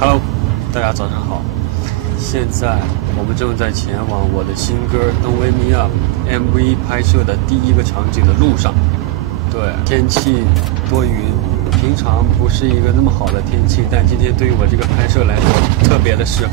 Hello，大家早上好。现在我们正在前往我的新歌《Don't Wake Me Up》MV 拍摄的第一个场景的路上。对，天气多云，平常不是一个那么好的天气，但今天对于我这个拍摄来说特别的适合。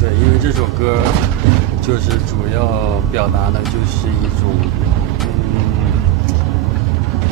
对，因为这首歌就是主要表达的就是一种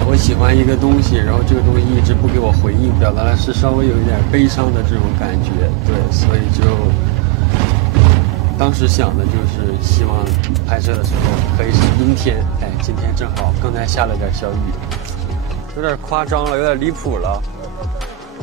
我喜欢一个东西，然后这个东西一直不给我回应，表达的是稍微有一点悲伤的这种感觉。对，所以就当时想的就是希望拍摄的时候可以是阴天。哎，今天正好，刚才下了点小雨，有点夸张了，有点离谱了。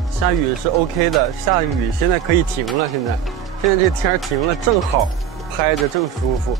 下雨是 OK 的，下雨现在可以停了，现在。现在这天停了，正好拍着正舒服，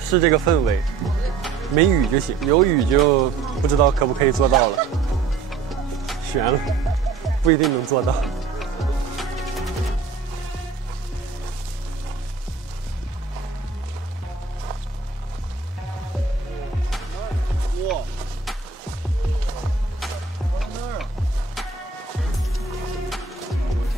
是这个氛围。没雨就行，有雨就不知道可不可以做到了。悬了，不一定能做到。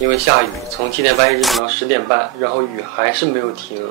因为下雨，从七点半一直等到十点半，然后雨还是没有停，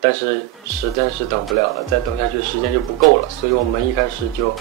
但是实在是等不了了，再等下去时间就不够了，所以我们一开始就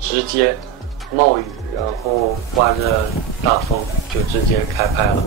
直接冒雨，然后刮着大风就直接开拍了，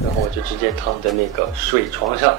然后我就直接躺在那个水床上，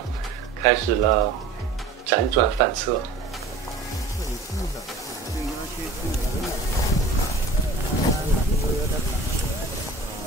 开始了辗转反侧。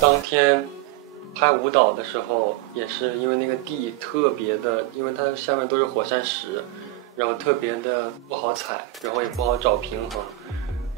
当天拍舞蹈的时候，也是因为那个地特别的，因为它下面都是火山石，然后特别的不好踩，然后也不好找平衡，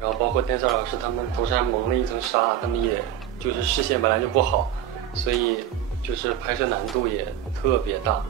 然后包括 dancer 老师他们头上蒙了一层纱，他们也就是视线本来就不好，所以就是拍摄难度也特别大，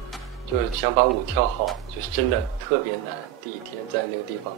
就是想把舞跳好，就是真的特别难。第一天在那个地方。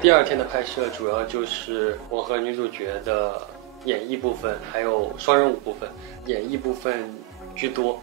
第二天的拍摄主要就是我和女主角的演绎部分，还有双人舞部分。演绎部分居多。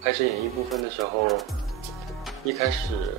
拍摄演绎部分的时候，一开始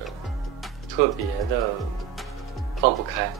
特别的放不开，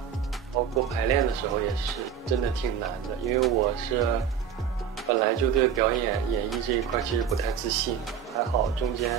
包括排练的时候也是真的挺难的。因为我是本来就对表演演绎这一块其实不太自信，还好中间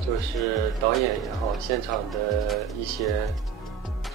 就是导演也好，现场的一些。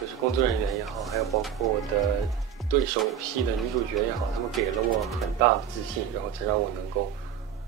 就是工作人员也好，还有包括我的对手戏的女主角也好，他们给了我很大的自信，然后才让我能够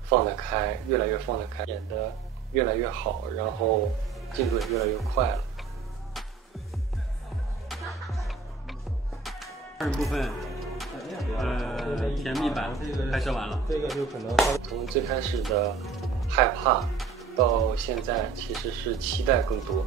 放得开，越来越放得开，演得越来越好，然后进度也越来越快了。二部分，呃，甜蜜版拍摄完了。这个就可能从最开始的害怕，到现在其实是期待更多。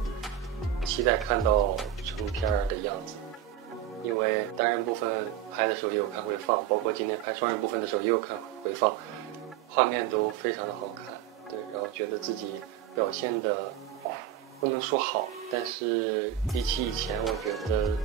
期待看到成片儿的样子，因为单人部分拍的时候也有看回放，包括今天拍双人部分的时候也有看回放，画面都非常的好看，对，然后觉得自己表现的不能说好，但是比起以前，我觉得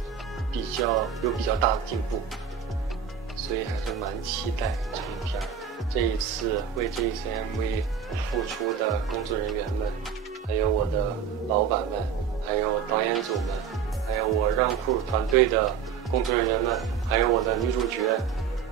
比较有比较大的进步，所以还是蛮期待成片儿。这一次为这一次 MV 付出的工作人员们，还有我的老板们。还有导演组们，还有我让酷团队的工作人员们，还有我的女主角，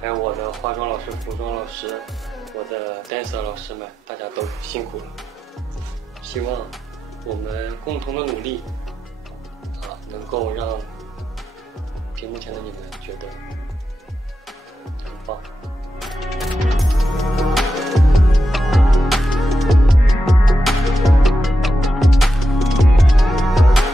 还有我的化妆老师、服装老师，我的 dancer 老师们，大家都辛苦了。希望我们共同的努力，啊，能够让屏幕前的你们觉得很棒。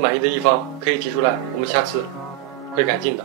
满意的地方可以提出来，我们下次会改进的。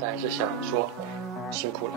但还是想说，辛苦了，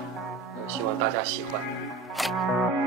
希望大家喜欢。